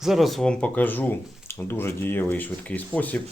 Зараз вам покажу дуже дієвий і швидкий спосіб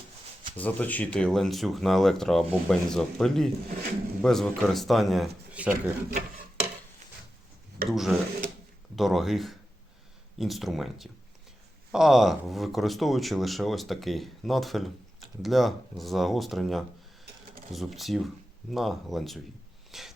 заточити ланцюг на електро або бензопилі без використання всяких дуже дорогих інструментів. А використовуючи лише ось такий надфель для загострення зубців на ланцюгі.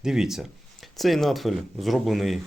Дивіться, цей надфель зроблений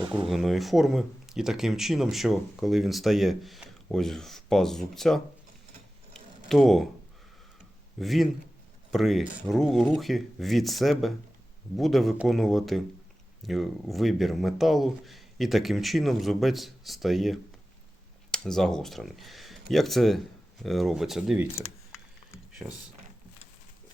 округленої форми і таким чином, що коли він стає ось в паз зубця, то він при рухі від себе буде виконувати е, вибір металу, і таким чином зубець стає загострений. Як це е, робиться? Дивіться. Зараз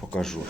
покажу.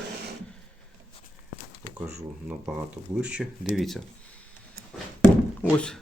Покажу набагато ближче. Дивіться. Ось,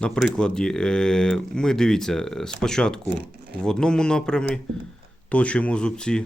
на прикладі, е, ми дивіться, спочатку в одному напрямі точимо зубці.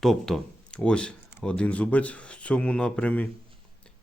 Тобто, ось один зубець в цьому напрямі,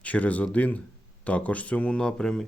через один також в цьому напрямі.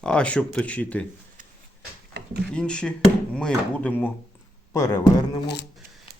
А щоб точити інші, ми будемо перевернемо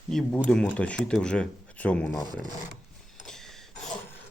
і будемо точити вже в цьому напрямі.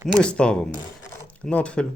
Ми ставимо надфель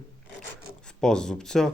паз зубця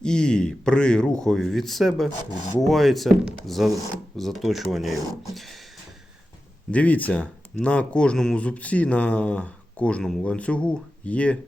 і при рухові від себе відбувається за- заточування його. Дивіться, на кожному зубці, на кожному ланцюгу є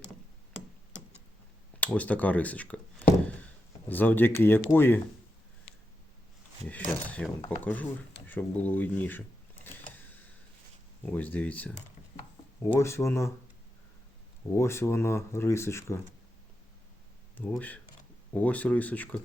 ось така рисочка, завдяки якої, зараз я вам покажу, щоб було видніше. Ось дивіться. Ось вона. Ось вона рисочка. Ось. Ось рисочка.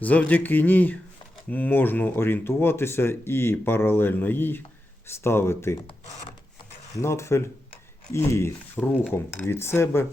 Завдяки ній можна орієнтуватися і паралельно їй ставити надфель і рухом від себе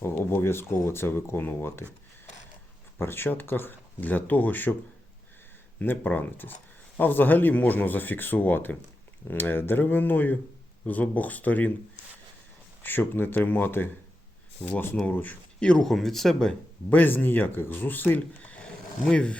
обов'язково це виконувати в перчатках для того, щоб не пранитись. А взагалі можна зафіксувати е, деревиною з обох сторін, щоб не тримати власноруч. І рухом від себе без ніяких зусиль ми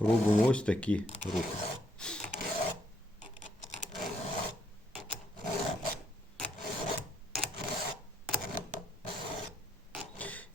робимо ось такі рухи.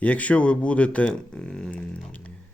Якщо ви будете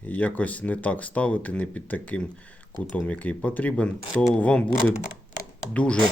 якось не так ставити, не під таким кутом, який потрібен, то вам буде дуже,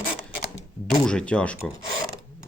дуже тяжко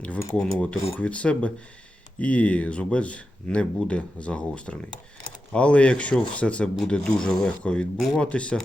виконувати рух від себе і зубець не буде загострений. Але якщо все це буде дуже легко відбуватися,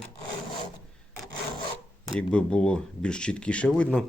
якби було більш чіткіше видно,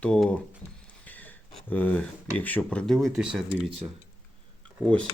то е, якщо придивитися, дивіться, ось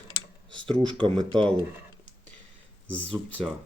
стружка металу з зубця.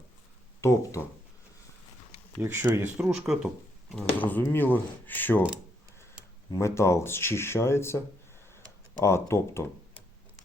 Тобто, якщо є стружка, то зрозуміло, що метал зчищається, а тобто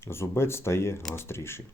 зубець стає гостріший.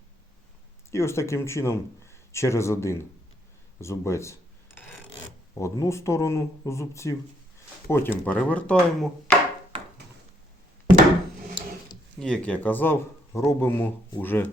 І ось таким чином через один зубець одну сторону зубців, потім перевертаємо. І, як я казав, робимо вже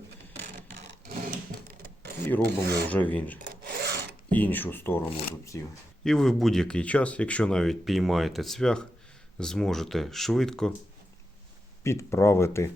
і робимо вже в інш- іншу сторону зубців. І ви в будь-який час, якщо навіть піймаєте цвях, зможете швидко підправити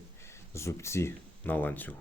зубці на ланцюгу.